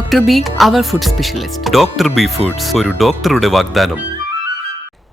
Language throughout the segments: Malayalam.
Dr. ബി അവർ food specialist doctor B foods ഒരു ഡോക്ടറുടെ വാഗ്ദാനം.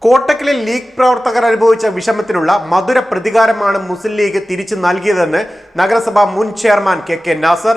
കോട്ടക്കലിൽ ലീഗ് പ്രവർത്തകർ അനുഭവിച്ച വിഷമത്തിനുള്ള മധുര പ്രതികാരമാണ് മുസ്ലിം ലീഗ് തിരിച്ചു നൽകിയതെന്ന് നഗരസഭ മുൻ ചെയർമാൻ കെ കെ നാസർ.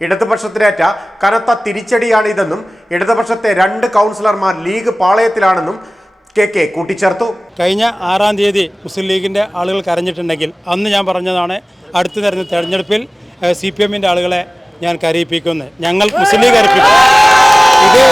ഇടതുപക്ഷത്തിനേറ്റ കനത്ത തിരിച്ചടിയാണ് ഇതെന്നും ഇടതുപക്ഷത്തെ രണ്ട് കൗൺസിലർമാർ ലീഗ് പാളയത്തിലാണെന്നും കെ കെ കൂട്ടിച്ചേർത്തു. കഴിഞ്ഞ ആറാം തീയതി മുസ്ലിം ലീഗിന്റെ ആളുകൾ കരഞ്ഞിട്ടുണ്ടെങ്കിൽ അന്ന് ഞാൻ പറഞ്ഞതാണ് അടുത്ത തരുന്ന തെരഞ്ഞെടുപ്പിൽ സി പി എമ്മിന്റെ ആളുകളെ ഞാൻ കരയിപ്പിക്കുന്നത് ഞങ്ങൾ മുസ്ലിം ലീഗ് കരയിപ്പിക്കും. ഇത്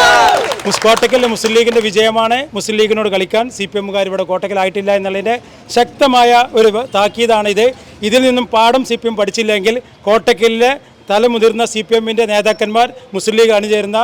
കോട്ടക്കലിലെ മുസ്ലിം ലീഗിന്റെ വിജയമാണ്. മുസ്ലിം ലീഗിനോട് കളിക്കാൻ സി പി എമ്മുകാർ ഇവിടെ കോട്ടക്കലായിട്ടില്ല എന്നുള്ളതിന്റെ ശക്തമായ ഒരു താക്കീതാണ് ഇത്. ഇതിൽ നിന്നും പാഠം സി പി എം പഠിച്ചില്ലെങ്കിൽ കോട്ടക്കലിലെ തലമുതിർന്ന സി പി എമ്മിന്റെ നേതാക്കന്മാർ മുസ്ലിം ലീഗ് അണിചേരുന്ന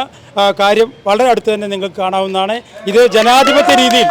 കാര്യം വളരെ അടുത്ത് തന്നെ നിങ്ങൾക്ക് കാണാവുന്നതാണ്. ഇത് ജനാധിപത്യ രീതിയിൽ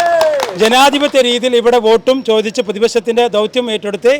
ജനാധിപത്യ രീതിയിൽ ഇവിടെ വോട്ടും ചോദിച്ച് പ്രതിപക്ഷത്തിന്റെ ദൗത്യം ഏറ്റെടുത്ത്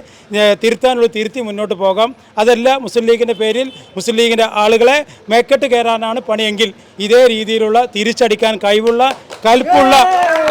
തിരുത്താനുള്ള തിരുത്തി മുന്നോട്ട് പോകാം. അതല്ല മുസ്ലിം ലീഗിന്റെ പേരിൽ മുസ്ലിം ലീഗിന്റെ ആളുകളെ മേക്കെട്ട് കയറാനാണ് പണിയെങ്കിൽ ഇതേ രീതിയിലുള്ള തിരിച്ചടിക്കാൻ കഴിവുള്ള കൽപ്പുള്ള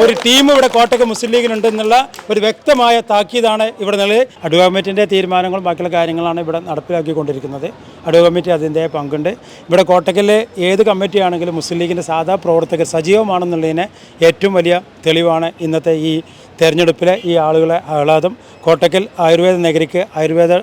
ഒരു ടീം ഇവിടെ കോട്ടയ്ക്ക് മുസ്ലിം ലീഗിനുണ്ടെന്നുള്ള ഒരു വ്യക്തമായ താക്കീതാണ് ഇവിടെ നിലയിൽ അഡ്വ തീരുമാനങ്ങളും ബാക്കിയുള്ള കാര്യങ്ങളാണ് ഇവിടെ നടപ്പിലാക്കിക്കൊണ്ടിരിക്കുന്നത്. അഡ്വ കമ്മിറ്റി അതിന്റെ പങ്കുണ്ട്. ഇവിടെ കോട്ടക്കലിലെ ഏത് കമ്മിറ്റിയാണെങ്കിലും മുസ്ലിം ലീഗിന്റെ സാധാ പ്രവർത്തകർ സജീവമാണെന്നുള്ളതിന് ഏറ്റവും വലിയ തെളിവാണ് ഇന്നത്തെ ഈ തെരഞ്ഞെടുപ്പിലെ ഈ ആളുകളെ ആഹ്ലാദം. കോട്ടക്കൽ ആയുർവേദ നഗരിക്ക് ആയുർവേദ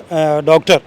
ഡോക്ടർ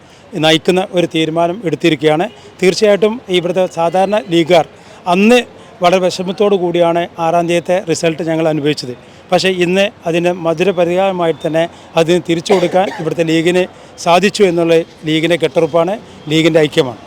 നയിക്കുന്ന ഒരു തീരുമാനം എടുത്തിരിക്കുകയാണ്. തീർച്ചയായിട്ടും ഇവിടുത്തെ സാധാരണ ലീഗുകാർ അന്ന് വളരെ വിഷമത്തോടു കൂടിയാണ് ആറാം തീയതിയത്തെ റിസൾട്ട് ഞങ്ങൾ അനുഭവിച്ചത്. പക്ഷേ ഇന്ന് അതിന് മധുരപരിഹാരമായിട്ട് തന്നെ അതിന് തിരിച്ചു കൊടുക്കാൻ ഇവിടുത്തെ ലീഗിന് സാധിച്ചു എന്നുള്ള ലീഗിന്റെ കെട്ടുറപ്പാണ് ലീഗിന്റെ ഐക്യമാണ്.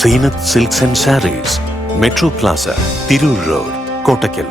Zeenath silks and sarees metro plaza Tirur road Kottakkal.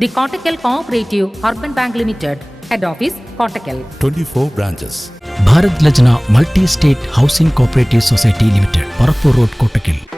The Kottakkal cooperative urban bank limited head office Kottakkal. Kottakkal. 24 branches. Bharat Lajna multi state housing cooperative society limited Parappur road Kottakkal.